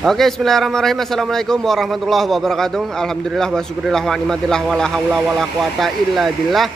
Oke, bismillahirrahmanirrahim. Assalamualaikum warahmatullahi wabarakatuh. Alhamdulillah wa syukurillah wa nimatillah wa la haula wa la quwata illa billah.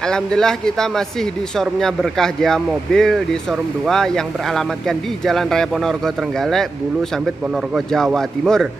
Alhamdulillah kita masih di showroomnya Berkah Jam Mobil di showroom 2 yang beralamatkan di Jalan Raya Ponorogo Trenggalek, Bulu Sambit Ponorogo Jawa Timur.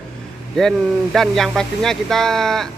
Dan dan yang pastinya kita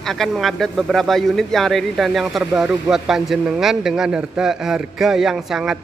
akan mengupdate beberapa unit yang ready dan yang terbaru buat panjenengan dengan harga harga yang sangat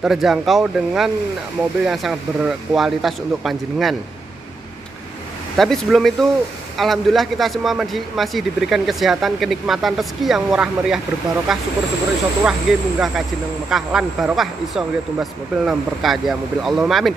terjangkau dengan mobil yang sangat berkualitas untuk panjenengan. Tapi sebelum itu Alhamdulillah kita semua masih, diberikan kesehatan, kenikmatan, rezeki yang murah meriah berbarokah, syukur-syukur iso turah nggih munggah kaji nang Mekah lan barokah iso nggih tumbas mobil nang berkah ya mobil Allah amin.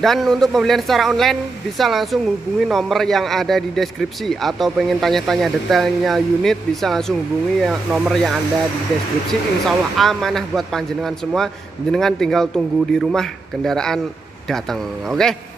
Dan untuk pembelian secara online bisa langsung hubungi nomor yang ada di deskripsi atau pengen tanya-tanya detailnya unit bisa langsung hubungi nomor yang ada di deskripsi. Insya Allah amanah buat panjenengan semua. Panjenengan tinggal tunggu di rumah kendaraan datang. Oke. Okay?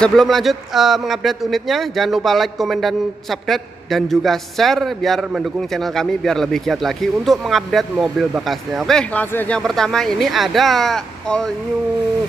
Sebelum lanjut uh, mengupdate unitnya, jangan lupa like, komen, dan subscribe dan juga share biar mendukung channel kami biar lebih giat lagi untuk mengupdate mobil bekasnya. Oke, langsung aja yang pertama ini ada all new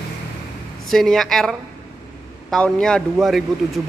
Xenia R tahunnya 2017.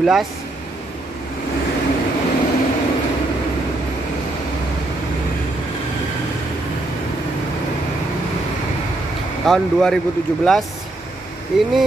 Tahun 2017 ini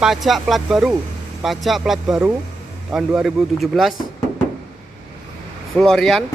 pajak plat baru pajak plat baru tahun 2017 Florian.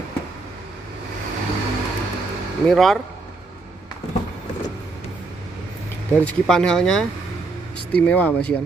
Mirror. Dari segi panelnya istimewa Mas Ian.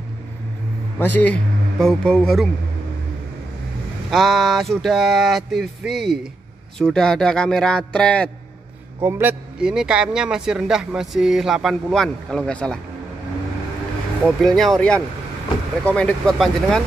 Masih bau-bau harum. Ah, sudah TV sudah ada kamera thread. Komplit. Ini KM nya masih rendah masih 80an kalau nggak salah. Mobilnya Orion recommended buat panjenengan.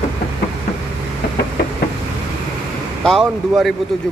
Tahun 2017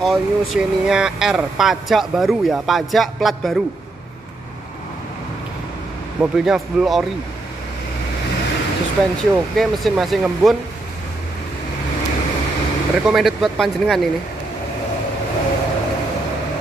all new Xenia R pajak baru ya pajak plat baru. Mobilnya full ori. Suspensi oke mesin masih ngembun. Recommended buat panjenengan ini.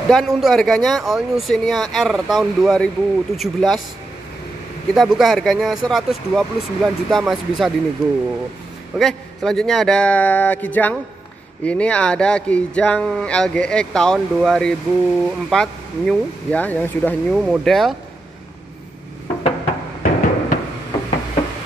Dan untuk harganya all new Xenia R tahun 2017 kita buka harganya 129 juta masih bisa dinego oke selanjutnya ada kijang. Ini ada kijang LGX tahun 2004 new ya yang sudah new model.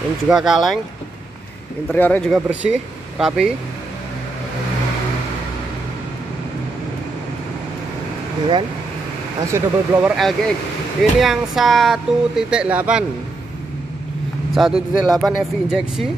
Ini juga kaleng. Interiornya juga bersih rapi. Ya kan masih double blower LGX ini yang 1.8 1.8 FV injeksi.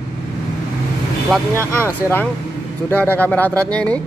Platnya A Serang. Sudah ada kamera threadnya ini.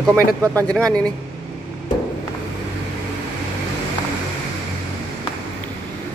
Recommended buat panjenengan ini.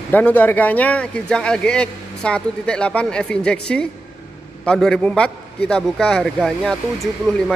Dan untuk harganya Kijang LGX 1.8 FV injeksi tahun 2004 kita buka harganya 75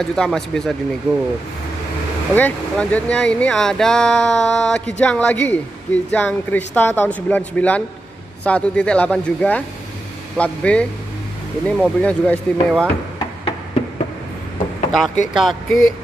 juta masih bisa dinego Oke, selanjutnya ini ada Kijang lagi. Kijang Krista tahun 99 1.8 juga. Plat B. Ini mobilnya juga istimewa. Kaki-kaki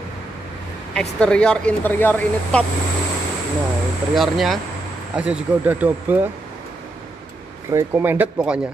eksterior interior ini top. Nah, interiornya aja juga udah double. Recommended pokoknya.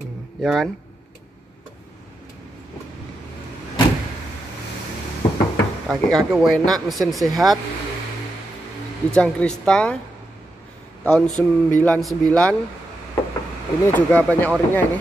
Hmm, ya kan? Kaki-kaki enak mesin sehat. Kijang Krista tahun 99 ini juga banyak orinya ini.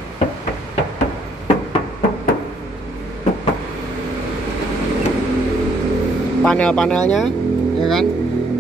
Panel-panelnya ya kan?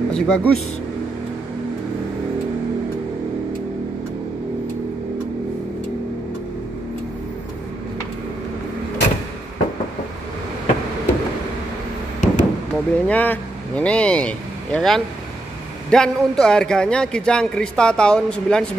Masih bagus mobilnya ini ya kan? Dan untuk harganya Kijang Krista tahun 99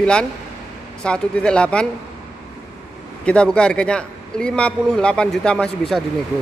1.8 kita buka harganya 58 juta masih bisa dinego.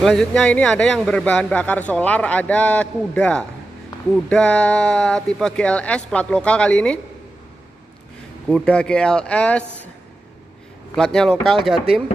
Selanjutnya ini ada yang berbahan bakar solar ada kuda. Kuda tipe GLS plat lokal kali ini. Kuda GLS platnya lokal Jatim.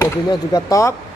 Mobilnya juga top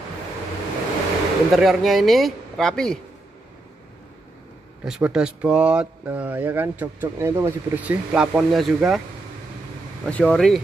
interiornya ini rapi. Dashboard dashboard nah ya kan jok-joknya itu masih bersih. Plafonnya juga masih ori.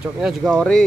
Joknya juga ori.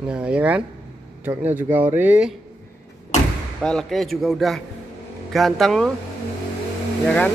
Nah ya kan joknya juga ori. Peleknya juga udah ganteng ya kan.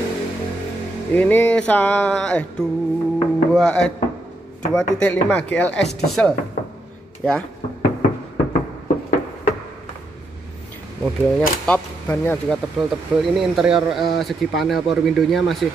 Ini sa eh dua eh 2.5 GLS diesel ya mobilnya top bannya juga tebel-tebel. Ini interior uh, segi panel power windownya masih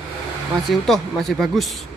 masih utuh masih bagus.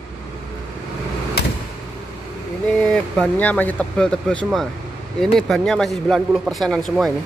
Ini bannya masih tebel-tebel semua. Ini bannya masih 90 persenan semua ini.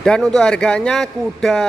Dan untuk harganya kuda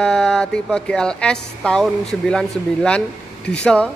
tipe GLS tahun 99 diesel.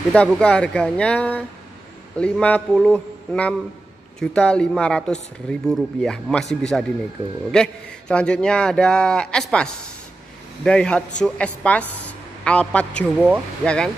Kita buka harganya 56 juta 500 ribu rupiah. Masih bisa dinego oke? Selanjutnya ada Espas. Daihatsu Espas Alphard Jowo ya kan?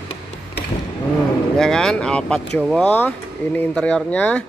Hmm, ya kan? Alphard Jowo. Ini interiornya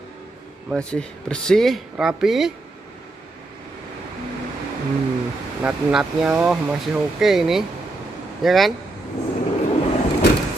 masih bersih rapi. Hmm, nat-natnya oh masih oke ini ya kan?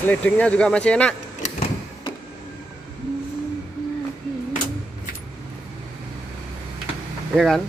Slidingnya juga masih enak ya kan?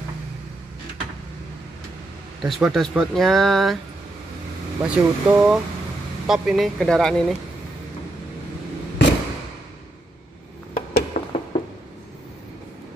Dashboard dashboardnya masih utuh. Top ini kendaraan ini.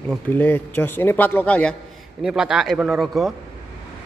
Mobilnya jos. Ini plat lokal ya. Ini plat AE Ponorogo.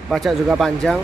Pajak juga panjang.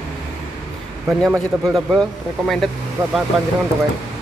Bannya masih tebel-tebel. Recommended buat panjangan pokoknya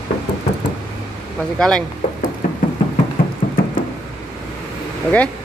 masih kaleng. Oke? okay?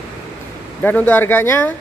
Dan untuk harganya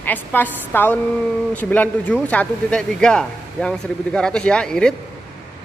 Espas tahun 97 1.3 yang 1300 ya irit.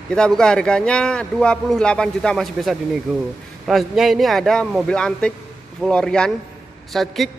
Kita buka harganya 28 juta masih bisa dinego selanjutnya ini ada mobil antik Florian sidekick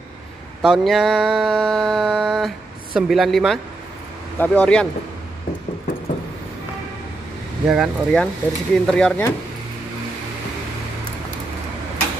tahunnya 95 tapi Orion ya kan Orion dari segi interiornya.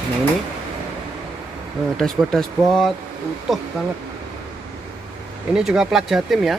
Nah ini. Nah, dashboard dashboard utuh banget. Ini juga plat jatim ya.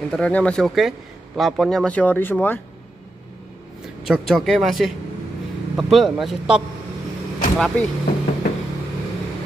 Interiornya masih oke plafonnya masih ori semua. Jok-joknya masih tebel masih top rapi.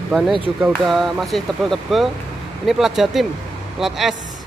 Bannya juga udah masih tebel-tebel. Ini plat jatim plat S.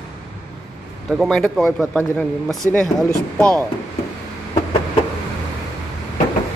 Recommended pokoknya buat panjenengan ini. Mesinnya halus pol.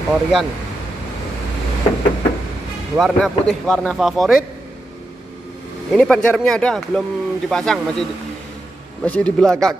Orion warna putih warna favorit ini ban serepnya ada belum dipasang masih di, masih di belakang.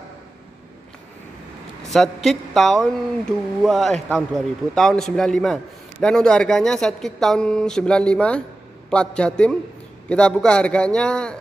Kick tahun 2 eh tahun 2000 tahun 95 dan untuk harganya kick tahun 95 plat Jatim. Kita buka harganya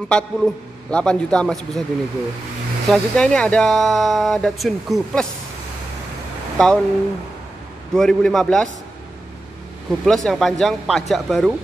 48 juta masih bisa dinego selanjutnya ini ada Datsun Go Plus. Tahun 2015 Go Plus yang panjang pajak baru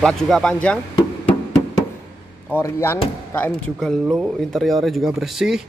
plat juga panjang. Orion KM juga low interiornya juga bersih.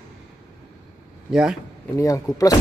Ya ini yang Go Plus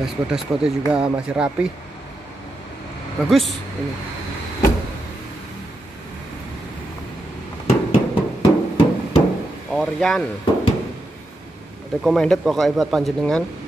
dashboard dashboardnya juga masih rapi. Bagus ini. Orion recommended pokoknya buat panjenengan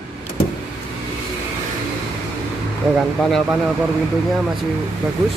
ya kan panel-panel power windownya masih bagus.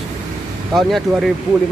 Tahunnya 2015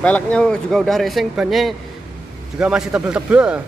peleknya juga udah racing bannya juga masih tebel-tebel.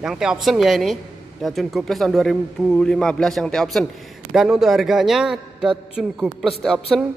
Yang T-option ya ini Datsun Go Plus tahun 2015 yang T-option. Dan untuk harganya Datsun Go Plus T-option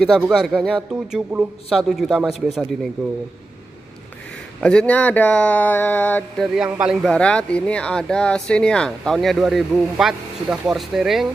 kita buka harganya 71 juta masih bisa dinego Selanjutnya ada dari yang paling barat ini ada Xenia tahunnya 2004 sudah power steering.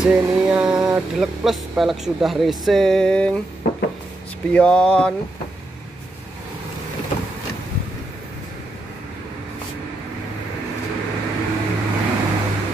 Xenia Deluxe Plus pelek sudah racing. Spion.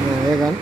Nah, ya kan.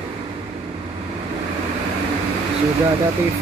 Sudah ada TV,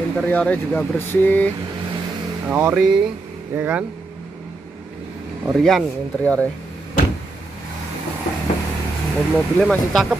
interiornya juga bersih nah, ori ya kan? Orian interiornya. Mobilnya masih cakep.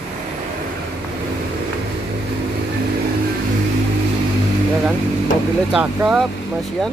Ya kan? Mobilnya cakep masian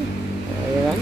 ya kan?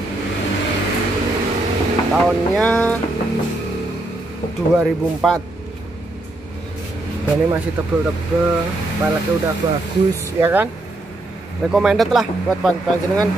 Tahunnya 2004 ini masih tebel-tebel peleknya udah bagus ya kan? Recommended lah buat panjenengan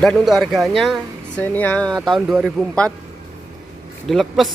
dan untuk harganya Xenia tahun 2004 Deluxe Plus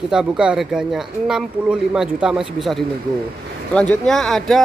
kita buka harganya 65 juta masih bisa dinego selanjutnya ada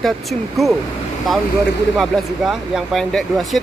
Datsun Go tahun 2015 juga yang pendek dua seat.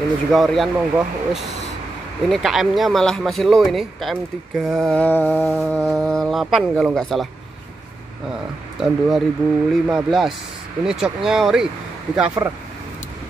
Ini juga Orion monggo. Wis. Ini KM nya malah masih low ini KM 38 kalau nggak salah. Nah, tahun 2015 ini joknya ori di cover.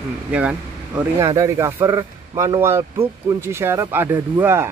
Hmm, ya kan orinya ada di cover manual book kunci serep ada dua.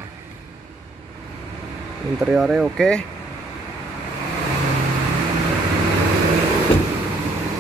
Interiornya oke. Okay.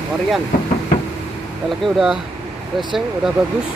Orion peleknya udah racing udah bagus.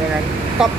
Kan? Top.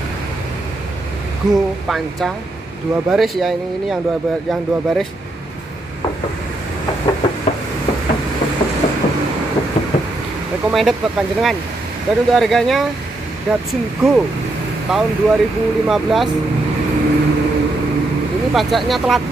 Go panca. Dua baris ya ini ini yang dua yang dua baris recommended buat panjenengan. Dan untuk harganya Datsun Go tahun 2015 ini pajaknya telat.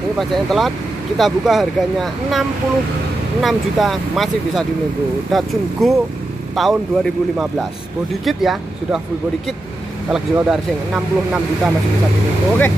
Ini pajaknya telat. Kita buka harganya 66 juta. Masih bisa dinego Datsun Go tahun 2015 body kit ya. Sudah full body kit. Kalau juga udah racing 66 juta masih bisa ini oke.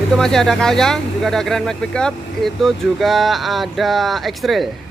Itu masih ada kalnya juga ada Grand Max Pickup itu juga ada X-Trail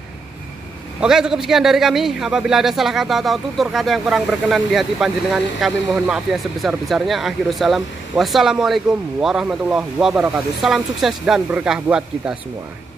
Oke cukup sekian dari kami. Apabila ada salah kata atau tutur kata yang kurang berkenan di hati panjenengan Kami mohon maaf ya sebesar-besarnya. Akhirussalam Wassalamualaikum warahmatullahi wabarakatuh. Salam sukses dan berkah buat kita semua